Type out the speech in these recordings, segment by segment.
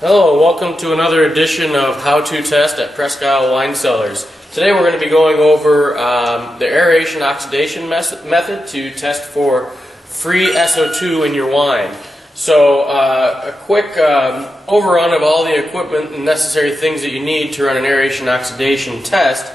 Hello, welcome to another edition of How to Test at Presque Isle Wine Cellars. Today we're going to be going over um, the aeration oxidation method to test for free SO2 in your wine. So, uh, a quick um, overrun of all the equipment and necessary things that you need to run an aeration oxidation test.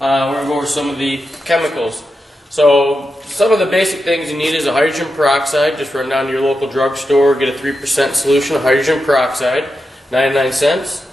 Uh, we're going to go over some of the chemicals. So, some of the basic things you need is a hydrogen peroxide. Just run down to your local drugstore, get a 3% solution of hydrogen peroxide, 99 cents.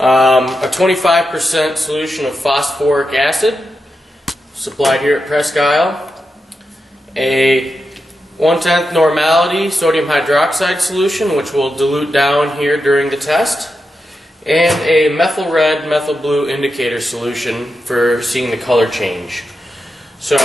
Um, a 25% solution of phosphoric acid, supplied here at Presque Isle. A one-tenth normality sodium hydroxide solution, which we'll dilute down here during the test. And a methyl red, methyl blue indicator solution for seeing the color change. So,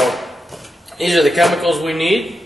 these are the chemicals we need.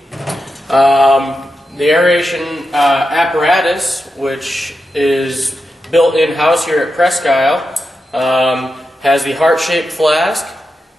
Um, the aeration uh, apparatus, which is built in-house here at Presque Isle, um, has the heart-shaped flask,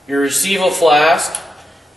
your receival flask,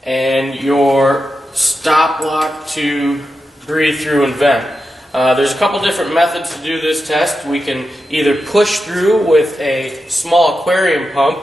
and your stopcock to breathe through and vent. Uh, there's a couple different methods to do this test. We can either push through with a small aquarium pump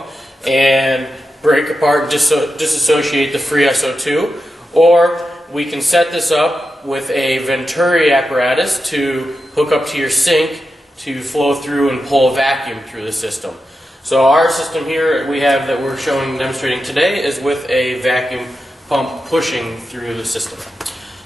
and break apart disso disassociate the free SO2, or we can set this up with a Venturi apparatus to hook up to your sink to flow through and pull vacuum through the system. So our system here we have that we're showing demonstrating today is with a vacuum pump pushing through the system.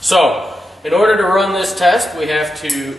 So in order to run this test we have to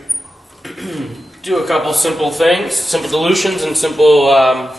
do a couple simple things, simple dilutions and simple um,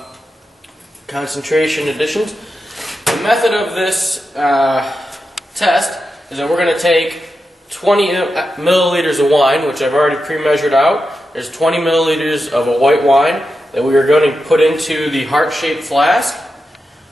concentration additions. The method of this uh, test is that we're going to take 20 milliliters of wine, which I've already pre-measured out. There's 20 milliliters of a white wine that we are going to put into the heart-shaped flask,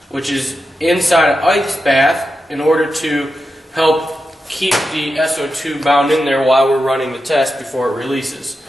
which is inside an ice bath in order to help keep the SO2 bound in there while we're running the test before it releases.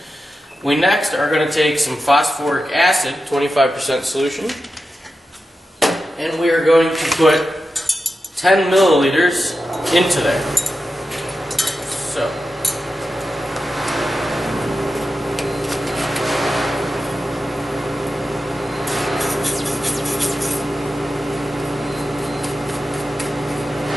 We next are going to take some phosphoric acid, 25% solution, and we are going to put 10 milliliters into there.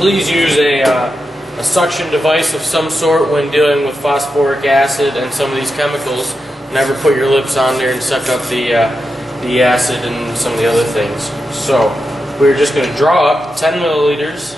Please use a, uh, a suction device of some sort when dealing with phosphoric acid and some of these chemicals. Never put your lips on there and suck up the, uh, the acid and some of the other things. So, we're just going to draw up 10 milliliters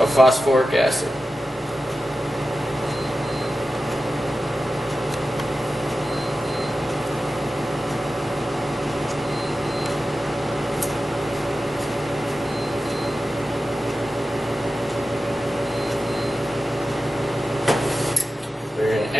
of phosphoric acid.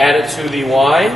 Add it to the wine.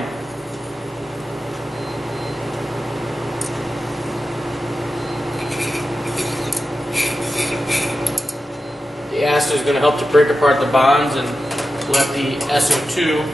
The acid is going to help to break apart the bonds and let the SO2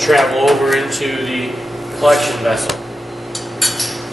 travel over into the collection vessel.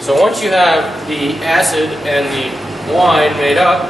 So once you have the acid and the wine made up,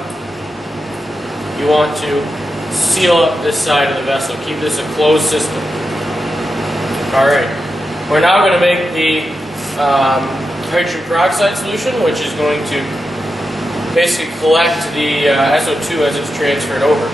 you want to seal up this side of the vessel. Keep this a closed system. Alright, we're now going to make the um, hydrogen peroxide solution, which is going to basically collect the uh, SO2 as it's transferred over.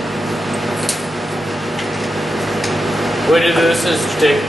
The way to do this is to take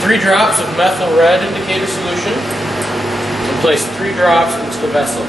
three drops of methyl red indicator solution and place three drops into the vessel.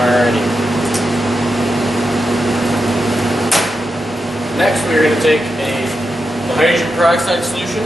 Alrighty. Next we're going to take a hydrogen peroxide solution.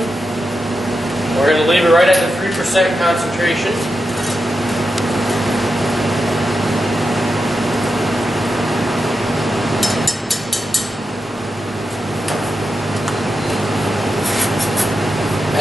We're going to leave it right at the 3% concentration.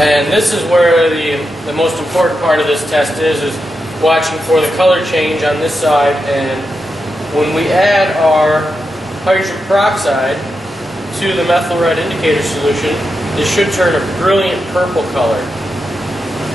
And this is where the, the most important part of this test is, is watching for the color change on this side. And when we add our hydrogen peroxide to the methyl red indicator solution, this should turn a brilliant purple color,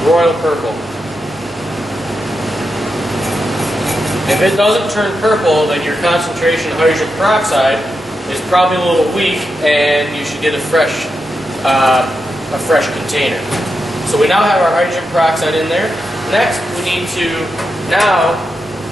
royal purple. If it doesn't turn purple, then your concentration of hydrogen peroxide is probably a little weak and you should get a fresh, uh, a fresh container. So we now have our hydrogen peroxide in there. Next, we need to now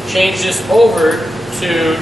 change this over to,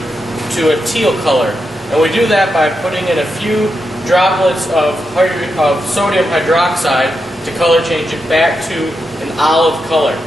to a teal color. And we do that by putting in a few droplets of, of sodium hydroxide to color change it back to an olive color.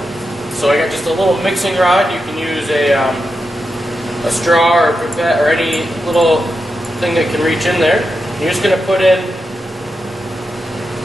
So I got just a little mixing rod. You can use a, um, a straw or pipette or any little thing that can reach in there. You're just going to put in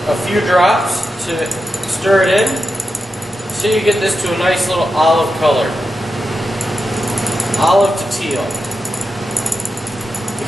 a few drops to stir it in so you get this to a nice little olive color. Olive to teal.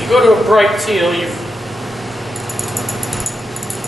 You go to a bright teal, you've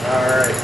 Alright.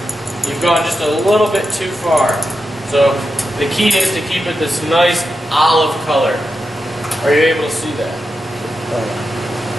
You've gone just a little bit too far. So the key is to keep it this nice olive color. Are you able to see that?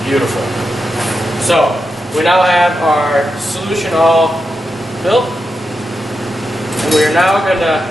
Beautiful. So, we now have our solution all built. And we are now going to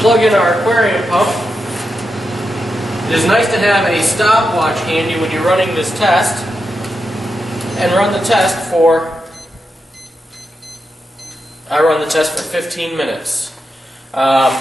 plug in our aquarium pump. It is nice to have a stopwatch handy when you're running this test and run the test for, I run the test for 15 minutes. Um,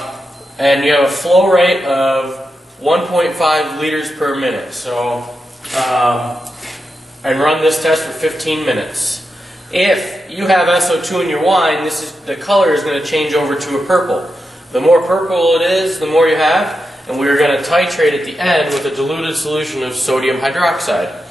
and you have a flow rate of 1.5 liters per minute. So, um, and run this test for 15 minutes. If you have SO2 in your wine, this is the color is going to change over to a purple. The more purple it is, the more you have, and we are going to titrate at the end with a diluted solution of sodium hydroxide.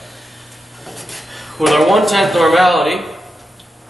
With our one-tenth normality,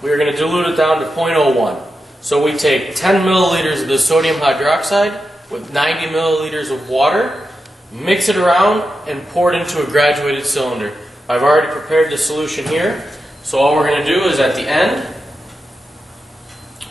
we are going to dilute it down to 0.01. So we take 10 milliliters of the sodium hydroxide with 90 milliliters of water, mix it around, and pour it into a graduated cylinder. I've already prepared the solution here, so all we're going to do is at the end,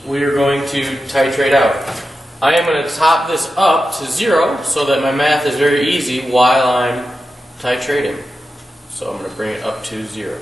we are going to titrate out. I am going to top this up to zero so that my math is very easy while I'm titrating. So I'm going to bring it up to zero.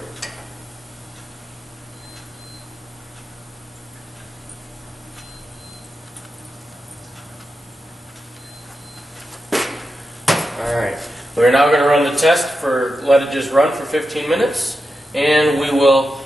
Alright, we're now going to run the test for, let it just run for 15 minutes, and we will,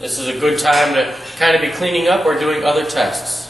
this is a good time to kind of be cleaning up or doing other tests.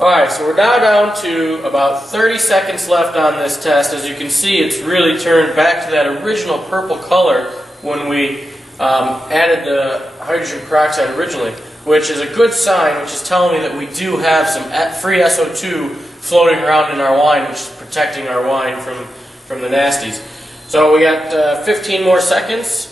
Alright, so we're now down to about 30 seconds left on this test. As you can see, it's really turned back to that original purple color when we um, added the hydrogen peroxide originally, which is a good sign, which is telling me that we do have some free SO2 floating around in our wine, which is protecting our wine from, from the nasties. So we got uh, 15 more seconds.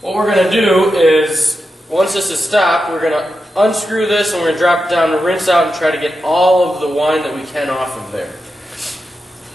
What we're going to do is, once this is stopped, we're going to unscrew this and we're going to drop it down to rinse out and try to get all of the wine that we can off of there.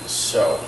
So.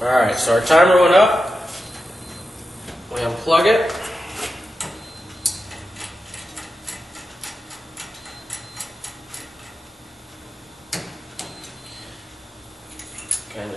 Alright, so our timer went up. We unplug it. And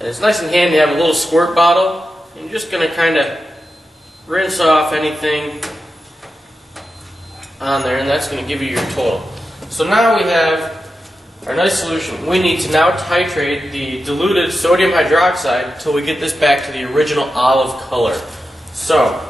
it's nice and handy to have a little squirt bottle. I'm just going to kind of rinse off anything on there, and that's going to give you your total. So now we have our nice solution. We need to now titrate the diluted sodium hydroxide until we get this back to the original olive color. So,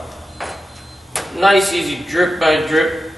nice easy drip by drip.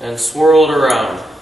And swirl it around.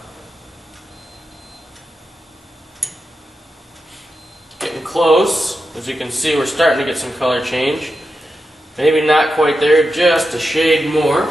Close. As you can see, we're starting to get some color change. Maybe not quite there, just a shade more.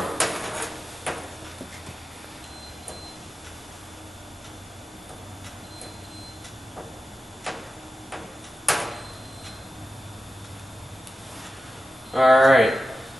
Alright,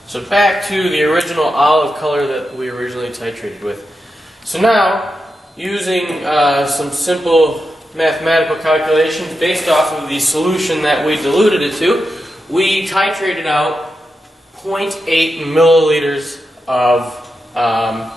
so back to the original olive color that we originally titrated with. So now, using uh, some simple mathematical calculations based off of the solution that we diluted it to, we titrated out 0.8 milliliters of um,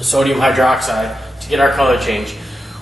sodium hydroxide to get our color change.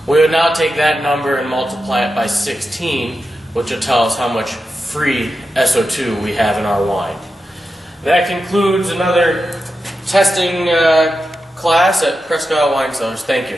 We would now take that number and multiply it by 16, which will tell us how much free SO2 we have in our wine. That concludes another testing uh, class at Presque Isle Wine Cellars. Thank you.